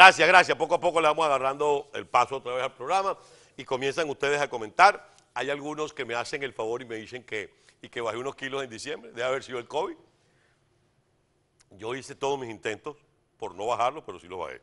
Gracias, gracias. Poco a poco le vamos agarrando el paso otra vez al programa y comienzan ustedes a comentar. Hay algunos que me hacen el favor y me dicen que, y que bajé unos kilos en diciembre, debe haber sido el COVID. Yo hice todos mis intentos por no bajarlo, pero sí lo bajé.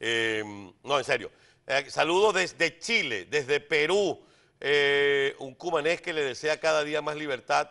Eh, no, en serio. Eh, saludos desde Chile, desde Perú. Eh, un cumanés que le desea cada día más libertad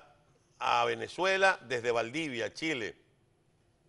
a Venezuela, desde Valdivia, Chile.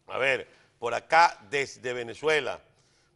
A ver, por acá desde Venezuela,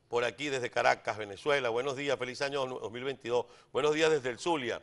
por aquí desde Caracas, Venezuela. Buenos días, feliz año 2022. Buenos días desde el Zulia.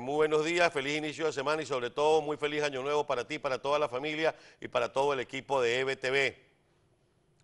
muy buenos días, feliz inicio de semana y sobre todo muy feliz año nuevo para ti, para toda la familia y para todo el equipo de EBTV.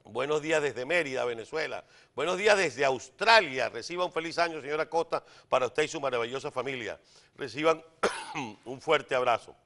Buenos días desde Mérida, Venezuela. Buenos días desde Australia. Reciba un feliz año, señora Costa, para usted y su maravillosa familia. Reciban un fuerte abrazo.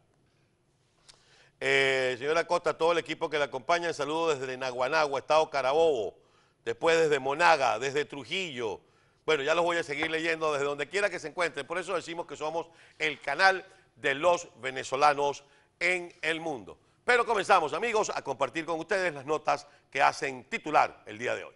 Eh, señora Costa, todo el equipo que la acompaña, saludos desde Naguanagua, Estado Carabobo, después desde Monaga, desde Trujillo. Bueno, ya los voy a seguir leyendo desde donde quiera que se encuentren. Por eso decimos que somos el canal de los venezolanos en el mundo. Pero comenzamos, amigos, a compartir con ustedes las notas que hacen titular el día de hoy.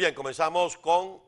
Bien, comenzamos con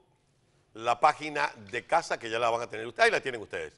la página de casa que ya la van a tener ustedes, ahí la tienen ustedes.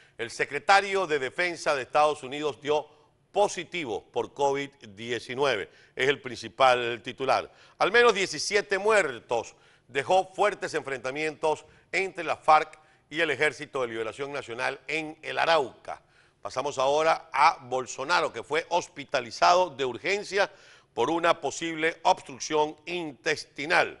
El secretario de Defensa de Estados Unidos dio positivo por COVID-19. Es el principal titular. Al menos 17 muertos. Dejó fuertes enfrentamientos entre la FARC y el Ejército de Liberación Nacional en el Arauca. Pasamos ahora a Bolsonaro, que fue hospitalizado de urgencia por una posible obstrucción intestinal.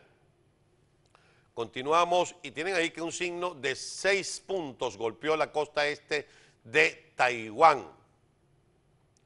Continuamos y tienen ahí que un signo de seis puntos golpeó la costa este de Taiwán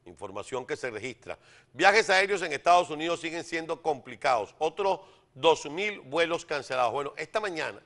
información que se registra. Viajes aéreos en Estados Unidos siguen siendo complicados. Otros 2.000 vuelos cancelados. Bueno, esta mañana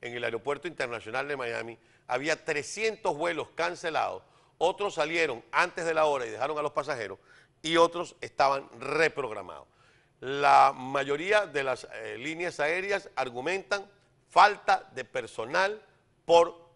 en el Aeropuerto Internacional de Miami había 300 vuelos cancelados. Otros salieron antes de la hora y dejaron a los pasajeros y otros estaban reprogramados. La mayoría de las eh, líneas aéreas argumentan falta de personal por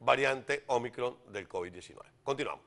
variante Omicron del COVID-19. Continuamos.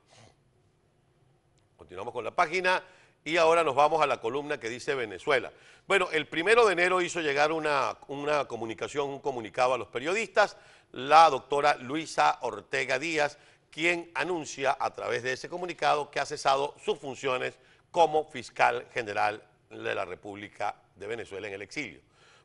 Continuamos con la página y ahora nos vamos a la columna que dice Venezuela. Bueno, el primero de enero hizo llegar una, una comunicación, un comunicado a los periodistas, la doctora Luisa Ortega Díaz, quien anuncia a través de ese comunicado que ha cesado sus funciones como fiscal general de la República de Venezuela en el exilio.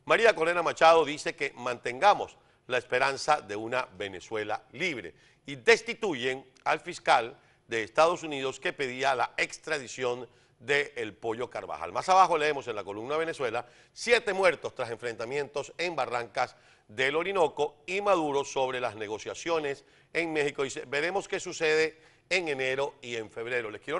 María Corena Machado dice que mantengamos la esperanza de una Venezuela libre y destituyen al fiscal de Estados Unidos que pedía la extradición de El Pollo Carvajal. Más abajo leemos en la columna Venezuela, siete muertos tras enfrentamientos en Barrancas del Orinoco y Maduro sobre las negociaciones en México. Veremos qué sucede en enero y en febrero. Les quiero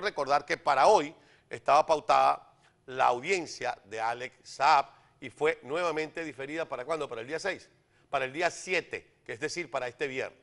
recordar que para hoy estaba pautada la audiencia de Alex Saab y fue nuevamente diferida para cuándo? Para el día 6, para el día 7, que es decir, para este viernes.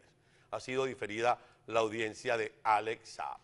Ha sido diferida la audiencia de Alex Saab.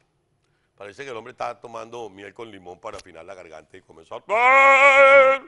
Parece que el hombre está tomando miel con limón para afinar la garganta y comenzó a...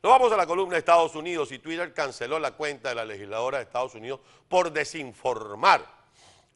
Nos vamos a la columna de Estados Unidos y Twitter canceló la cuenta de la legisladora de Estados Unidos por desinformar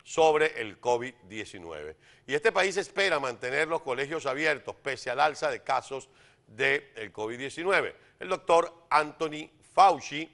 sobre el COVID-19. Y este país espera mantener los colegios abiertos pese al alza de casos del COVID-19. El doctor Anthony Fauci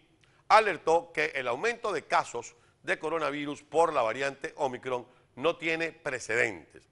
alertó que el aumento de casos de coronavirus por la variante Omicron no tiene precedentes.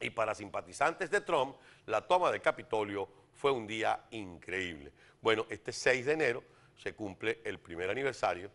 Y para simpatizantes de Trump, la toma del Capitolio fue un día increíble. Bueno, este 6 de enero se cumple el primer aniversario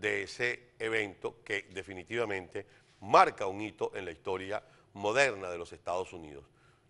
de ese evento que definitivamente marca un hito en la historia moderna de los Estados Unidos.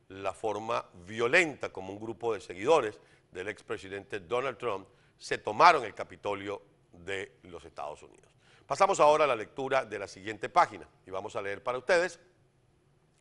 La forma violenta como un grupo de seguidores del expresidente Donald Trump se tomaron el Capitolio de los Estados Unidos. Pasamos ahora a la lectura de la siguiente página y vamos a leer para ustedes.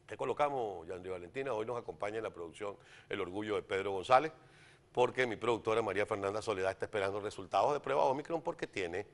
¿Qué colocamos, Yandri Valentina? Hoy nos acompaña en la producción El Orgullo de Pedro González, porque mi productora María Fernanda Soledad está esperando resultados de prueba Omicron porque tiene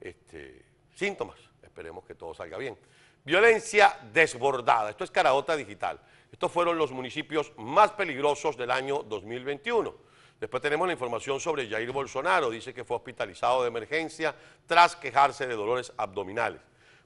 este, síntomas. Esperemos que todo salga bien. Violencia desbordada. Esto es Caraota Digital. Estos fueron los municipios más peligrosos del año 2021. Después tenemos la información sobre Jair Bolsonaro, dice que fue hospitalizado de emergencia tras quejarse de dolores abdominales.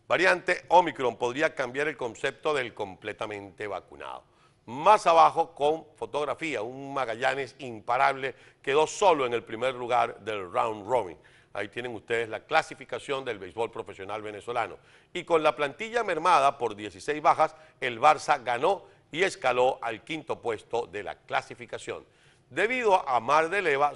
Variante Omicron podría cambiar el concepto del completamente vacunado. Más abajo, con fotografía, un Magallanes imparable quedó solo en el primer lugar del round robin. Ahí tienen ustedes la clasificación del béisbol profesional venezolano. Y con la plantilla mermada por 16 bajas, el Barça ganó y escaló al quinto puesto de la clasificación. Debido a Mar de Leva,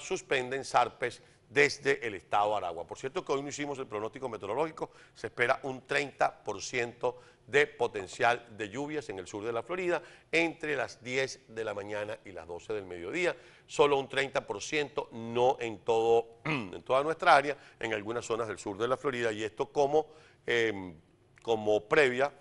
suspenden zarpes desde el estado Aragua. Por cierto que hoy no hicimos el pronóstico meteorológico, se espera un 30% de potencial de lluvias en el sur de la Florida entre las 10 de la mañana y las 12 del mediodía, solo un 30%, no en, todo, en toda nuestra área, en algunas zonas del sur de la Florida, y esto como, em, como previa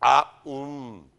a un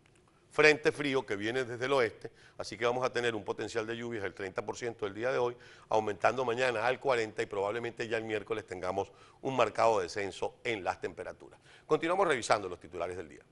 frente frío que viene desde el oeste, así que vamos a tener un potencial de lluvias del 30% el día de hoy, aumentando mañana al 40% y probablemente ya el miércoles tengamos un marcado descenso en las temperaturas. Continuamos revisando los titulares del día.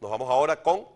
Nos vamos ahora con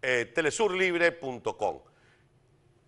eh, telesurlibre.com.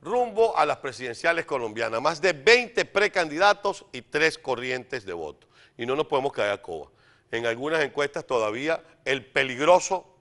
Rumbo a las presidenciales colombianas, más de 20 precandidatos y tres corrientes de voto. Y no nos podemos caer a coba. En algunas encuestas todavía el peligroso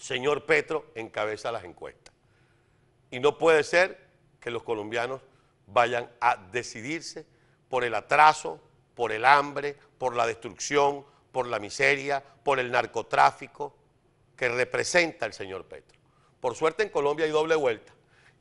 señor Petro encabeza las encuestas. Y no puede ser que los colombianos vayan a decidirse por el atraso, por el hambre, por la destrucción, por la miseria, por el narcotráfico que representa el señor Petro. Por suerte en Colombia hay doble vuelta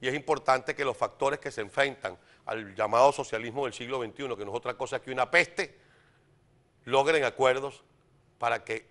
y es importante que los factores que se enfrentan al llamado socialismo del siglo XXI, que no es otra cosa que una peste, logren acuerdos para que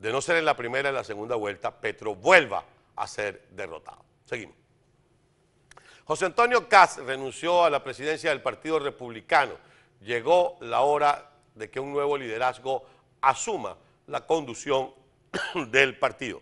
de no ser en la primera y en la segunda vuelta, Petro vuelva a ser derrotado. Seguimos. José Antonio Caz renunció a la presidencia del Partido Republicano. Llegó la hora de que un nuevo liderazgo asuma la conducción del partido.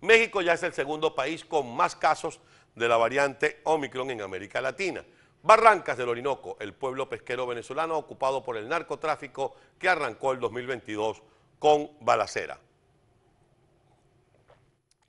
México ya es el segundo país con más casos de la variante Omicron en América Latina. Barrancas del Orinoco, el pueblo pesquero venezolano ocupado por el narcotráfico que arrancó el 2022 con balacera.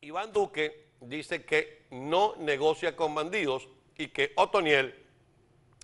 Iván Duque dice que no negocia con bandidos y que Otoniel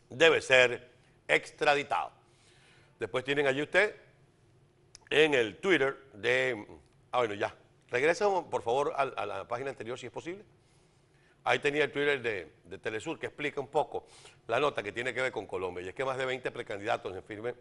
debe ser extraditado. Después tienen allí usted en el Twitter de... Ah, bueno, ya. Regresa por favor a, la página anterior si es posible. Ahí tenía el Twitter de, de, Telesur que explica un poco la nota que tiene que ver con Colombia. Y es que más de 20 precandidatos en firme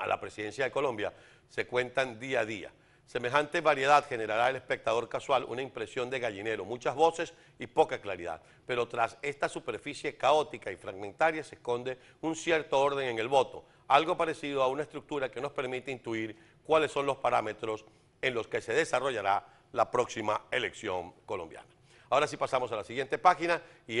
a la presidencia de Colombia se cuentan día a día. Semejante variedad generará al espectador casual una impresión de gallinero, muchas voces y poca claridad. Pero tras esta superficie caótica y fragmentaria se esconde un cierto orden en el voto, algo parecido a una estructura que nos permite intuir cuáles son los parámetros en los que se desarrollará la próxima elección colombiana. Ahora sí pasamos a la siguiente página y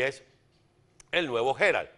es el nuevo Herald.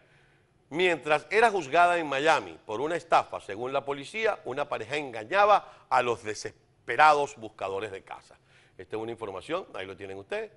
Mientras era juzgada en Miami por una estafa, según la policía, una pareja engañaba a los desesperados buscadores de casa. Esta es una información, ahí lo tienen ustedes,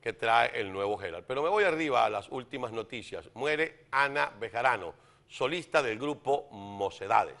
que trae el nuevo Gerald. Pero me voy arriba a las últimas noticias. Muere Ana Bejarano, solista del grupo Mocedades.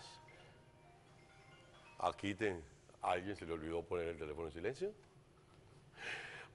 Aquí ¿a alguien se le olvidó poner el teléfono en silencio.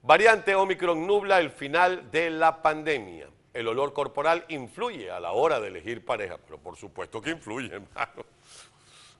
Variante Omicron nubla el final de la pandemia el olor corporal influye a la hora de elegir pareja. Pero por supuesto que influye, hermano.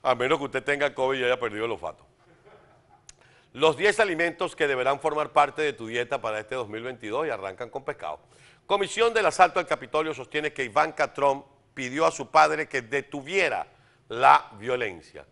A menos que usted tenga COVID y haya perdido el olfato. Los 10 alimentos que deberán formar parte de tu dieta para este 2022 y arrancan con pescado. Comisión del asalto al Capitolio sostiene que Ivanka Trump pidió a su padre que detuviera la violencia.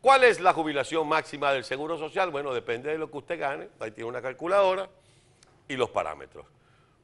¿Cuál es la jubilación máxima del Seguro Social? Bueno, depende de lo que usted gane. Ahí tiene una calculadora y los parámetros.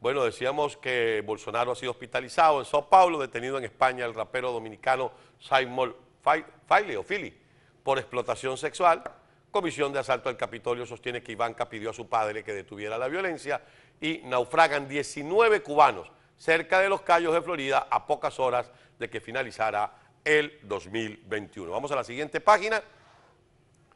Bueno, decíamos que Bolsonaro ha sido hospitalizado en Sao Paulo, detenido en España el rapero dominicano Simon Filey o Philly por explotación sexual. Comisión de asalto al Capitolio sostiene que Ivanka pidió a su padre que detuviera la violencia y naufragan 19 cubanos cerca de los Cayos de Florida a pocas horas de que finalizara el 2021. Vamos a la siguiente página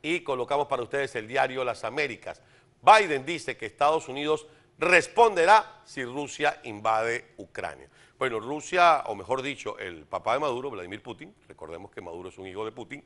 y colocamos para ustedes el diario Las Américas. Biden dice que Estados Unidos responderá si Rusia invade Ucrania. Bueno, Rusia, o mejor dicho, el papá de Maduro, Vladimir Putin, recordemos que Maduro es un hijo de Putin,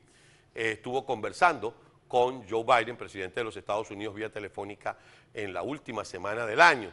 eh, estuvo conversando con Joe Biden, presidente de los Estados Unidos, vía telefónica en la última semana del año.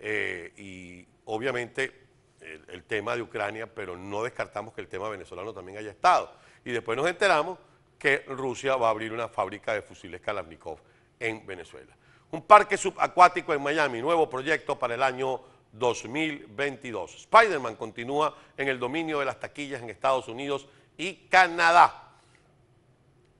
eh, y obviamente el, tema de Ucrania, pero no descartamos que el tema venezolano también haya estado. Y después nos enteramos que Rusia va a abrir una fábrica de fusiles Kalashnikov en Venezuela. Un parque subacuático en Miami, nuevo proyecto para el año 2022. Spider-Man continúa en el dominio de las taquillas en Estados Unidos y Canadá.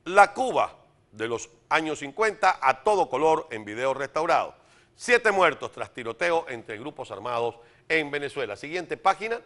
La Cuba de los años 50 a todo color en video restaurado. Siete muertos tras tiroteo entre grupos armados en Venezuela. Siguiente página.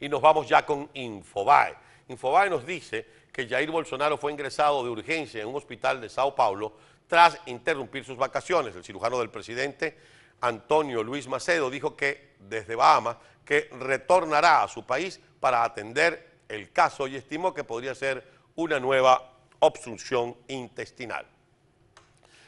Y nos vamos ya con Infobae. Infobae nos dice que Jair Bolsonaro fue ingresado de urgencia en un hospital de Sao Paulo tras interrumpir sus vacaciones. El cirujano del presidente, Antonio Luis Macedo, dijo que desde Bahamas que retornará a su país para atender el caso y estimó que podría ser una nueva obstrucción intestinal.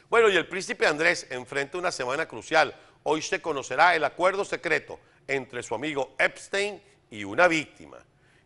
Bueno, y el príncipe Andrés enfrenta una semana crucial. Hoy se conocerá el acuerdo secreto entre su amigo Epstein y una víctima.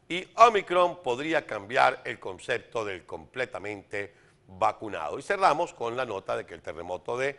Y Omicron podría cambiar el concepto del completamente vacunado. Y cerramos con la nota de que el terremoto de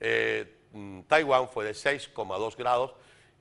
eh, mm, Taiwán fue de 6,2 grados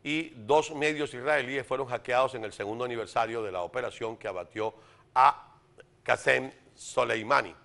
y dos medios israelíes fueron hackeados en el segundo aniversario de la operación que abatió a Qasem Soleimani.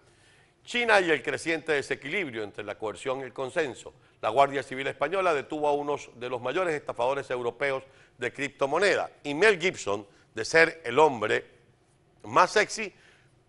China y el creciente desequilibrio entre la coerción y el consenso. La Guardia Civil Española detuvo a uno de los mayores estafadores europeos de criptomoneda y Mel Gibson, de ser el hombre más sexy,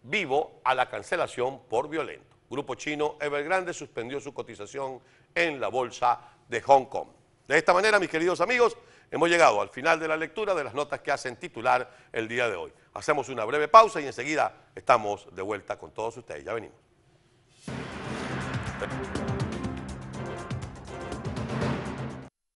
vivo a la cancelación por violento. Grupo chino Evergrande suspendió su cotización en la bolsa de Hong Kong. De esta manera, mis queridos amigos, hemos llegado al final de la lectura de las notas que hacen titular el día de hoy. Hacemos una breve pausa y enseguida estamos de vuelta con todos ustedes. Ya venimos.